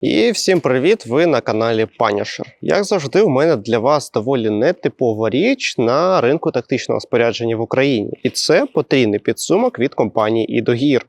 І всім привіт! Ви на каналі Punisher. Як завжди, у мене для вас доволі нетипова річ на ринку тактичного спорядження в Україні. І це потрійний підсумок від компанії Ідогір.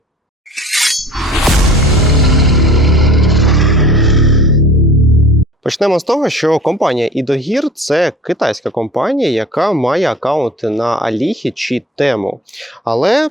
Почнемо з того, що компанія Ідогір це китайська компанія, яка має акаунти на Аліхі чи Тему. Але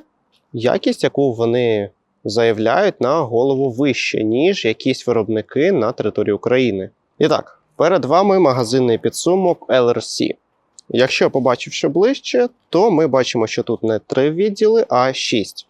якість, яку вони заявляють на голову вище, ніж якісь виробники на території України. І так, перед вами магазинний підсумок LRC. Якщо побачивши ближче, то ми бачимо, що тут не три відділи, а шість.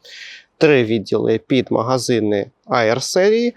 Три відділи під магазини AR серії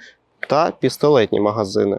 та пістолетні магазини.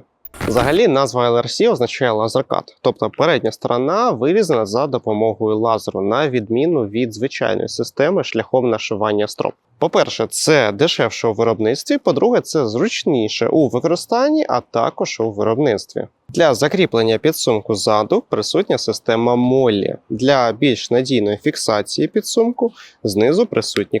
Взагалі, назва LRC означає лазеркат, тобто передня сторона вирізана за допомогою лазеру, на відміну від звичайної системи шляхом нашивання строп. По-перше, це дешевше у виробництві. По-друге, це зручніше у використанні, а також у виробництві. Для закріплення підсумку ззаду присутня система Моллі. Для більш надійної фіксації підсумку знизу присутні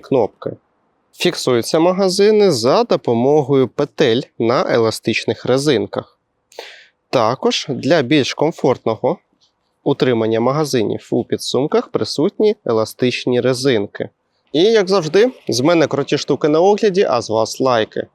кнопки. Фіксуються магазини за допомогою петель на еластичних резинках. Також для більш комфортного утримання магазинів у підсумках присутні еластичні резинки. І як завжди, з мене круті штуки на огляді, а з вас лайки.